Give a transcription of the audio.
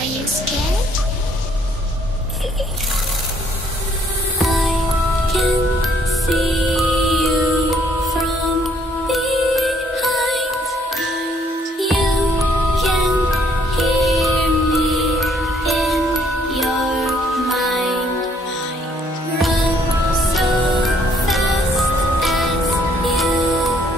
Are you scared?